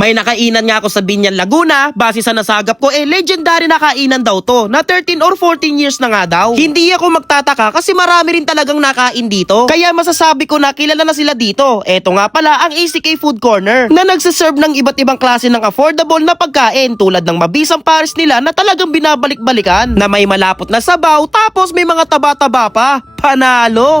May nakainan nga ako sa Binyan Laguna, base sa nasagap ko, eh legendary na kainan daw to, na 13 or 14 years na nga daw. Hindi ako magtataka kasi marami rin talagang nakain dito. Kaya masasabi ko na kilala na sila dito. Eto nga pala ang ACK Food Corner na nagsiserve ng iba't ibang klase ng affordable na pagkain tulad ng mabisang pares nila na talagang binabalik-balikan na may malapot na sabaw tapos may mga taba-taba pa. Panalo!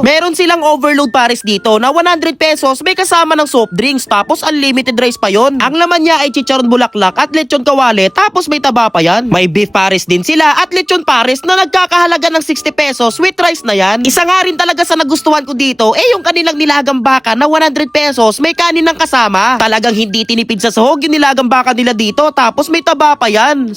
Meron silang overload pares dito na 100 pesos may kasama ng soft drinks tapos unlimited rice pa yon. Ang laman niya ay chicharon bulaklak at lechon kawale tapos may taba pa yan. May beef pares din sila at lechon pares na nagkakahalaga ng 60 pesos with rice na yan. Isa nga rin talaga sa nagustuhan ko dito eh yung kanilang nilagang baka na 100 pesos may kanin ng kasama. Talagang hindi tinipid sa sahog yung nilagang baka nila dito tapos may taba pa yan.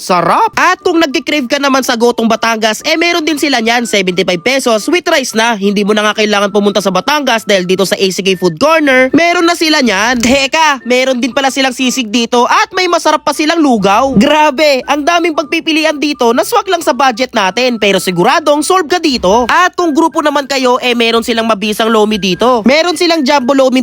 Sarap! At kung nagkikrave ka naman sa Gotong Batangas eh meron din sila niyan 75 pesos with rice na. Hindi mo na nga kailangan pumunta sa Batangas dahil dito sa ACK Food Corner meron na sila niyan. Teka, meron din pala silang sisig dito at may masarap pa silang lugaw. Grabe, ang daming pagpipilian dito na swak lang sa budget natin pero siguradong solve ka dito. At kung grupo naman kayo eh meron silang mabisang lomi dito. Meron silang jumbo lomi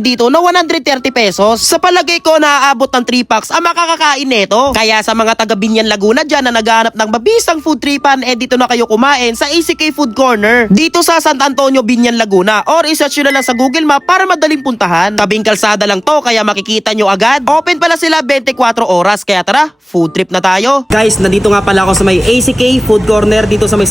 dito na 130 pesos. Sa palagay ko naaabot ng 3 packs ang makakakain nito. Kaya sa mga taga Binyan Laguna dyan na naghahanap ng mabisang food tripan eh dito na kayo kumain sa ACK Food Corner. Dito sa San Antonio, Binyan Laguna or isearch nyo na lang sa Google Map para madaling puntahan. Tabing kalsada lang to kaya makikita nyo agad. Open pala sila 24 oras kaya tara, food trip na tayo. Guys, nandito nga pala ako sa may ACK Food Corner dito sa may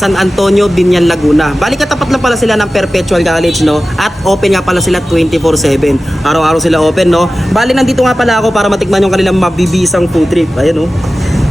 San Antonio, Binyan Laguna. Balik katapat lang pala sila ng Perpetual College no at open nga pala sila 24/7. Araw-araw sila open no. Bali nandito nga pala ako para matikman yung kanilang mabibisang food trip. Ayan no.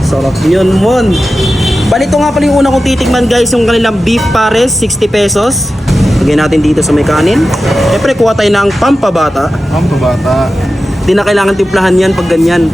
Sarap yun, mon. Bali ito nga pala yung una kong titikman guys, yung kanilang beef pares, 60 pesos. Lagyan natin dito sa may kanin. Siyempre, kuha tayo ng pampabata. Ang pabata. Hindi na kailangan timplahan yan pag ganyan.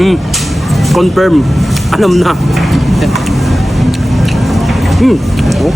Hmm. Confirm. Alam na. Hmm. Oh.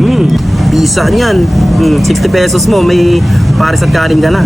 Hmm. Pisa niyan. Hmm. 60 pesos mo, may pares at kanin ka na.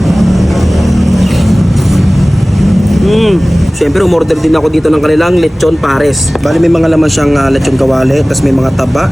Hmm. Siyempre, umorder din ako dito ng kanilang lechon pares. Bali, may mga laman siyang ah, lechon kawale, tapos may mga taba.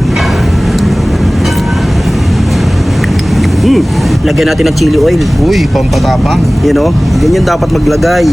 Hmm. Lagyan natin ng chili oil. Uy, pampatapang. You know, ganyan dapat maglagay.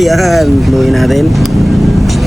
Yan, luwi natin.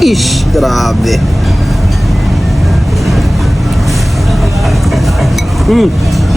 Ish, grabe. Hmm.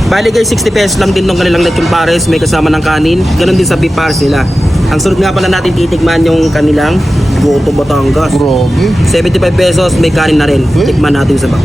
Bali guys, 60 pesos lang din ng kanilang lechon pares, may kasama ng kanin. Ganon din sa beef pares nila. Ang sunod nga pala natin titikman yung kanilang Goto Batangas. Grabe. 75 pesos, may kanin na rin. Eh? Tikman natin sa bak.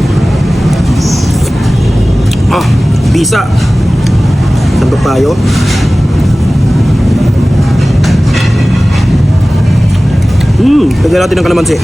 Ah, bisa. Sandok tayo. Hmm, lagyan natin ng kalamansi.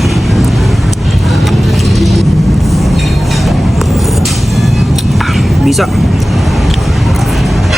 Bisa.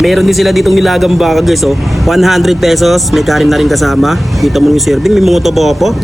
Meron din sila ditong nilagang baka guys oh. 100 pesos, may kanin na rin kasama. Kita mo yung serving, may mga tobopo.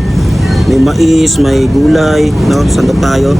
May mais, may gulay, no? Sandok tayo.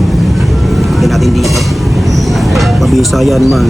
Lagyan natin dito. Mabisa yan man.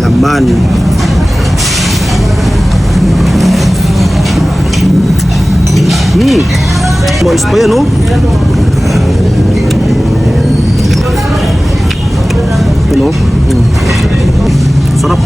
Laman. Hmm. Moist pa yan oh. Ano? Hmm. Sarap.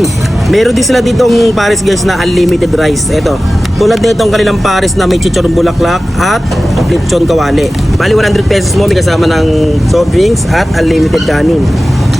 Hmm. Meron din sila ditong pares guys na unlimited rice. Ito. Tulad nitong kanilang pares na may chicharon bulaklak at lechon kawali. Bali 100 pesos mo may kasama ng soft drinks at unlimited kanin.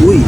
Uy.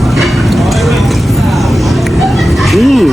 Hmm.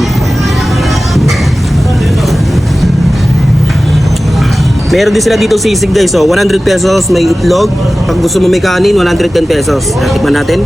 Meron din sila dito sisig guys. So 100 pesos may itlog. Pag gusto mo may kanin, 110 pesos. Tikman natin.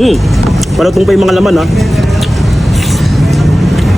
Hmm. Malutong pa yung mga laman ha.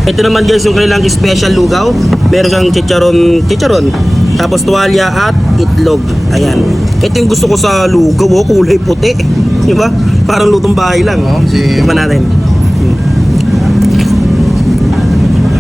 Ito naman guys yung kanilang special lugaw. Meron siyang chicharon, chicharon. Tapos tuwalya at itlog. Ayan. Ito yung gusto ko sa lugaw, oh, kulay puti. Di ba? Parang lutong bahay lang. Oh, si- Tikman natin. Hmm.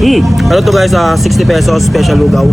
Hmm. Ano to guys, ah, 60 pesos, special lugaw.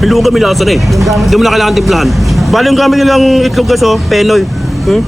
Yung lugaw may lasa na eh. Hindi mo na kailangan timplahan. Bali yung gamit nilang itlog guys oh, penoy. Hmm?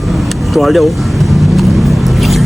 Tuwalya oh.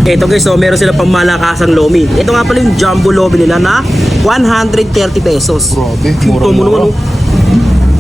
Ito guys, oh, meron sila pang malakasang lomi. Ito nga pala yung jumbo lomi nila na 130 pesos. Grabe, naman mura-mura. oh.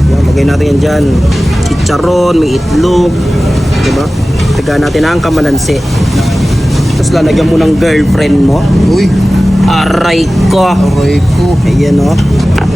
Diba? Lagay natin yan dyan. Chicharon, may itlog. Diba? Taga natin ang kamalansi. Tapos lalagyan mo ng girlfriend mo. Uy, Aray ko. aray ko. Ayan o.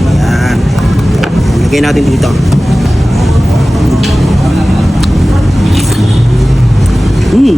Ayan. Lagay natin dito. Mm.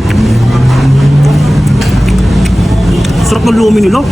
Sarap ng lumi nila.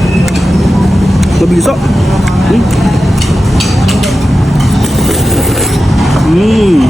Mabisa. Mm. Mm.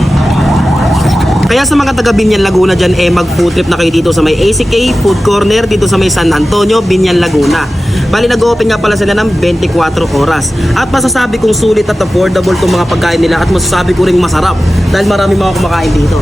Kaya sa mga taga Binyan Laguna dyan, eh mag food trip na kayo dito sa may ACK Food Corner dito sa may San Antonio, Binyan Laguna. Bali nag-open nga pala sila ng 24 oras. At masasabi kong sulit at affordable itong mga pagkain nila at masasabi ko rin masarap dahil marami mga kumakain dito.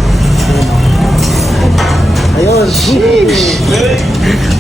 Ayun.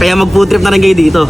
Kaya mag food trip na rin kayo dito.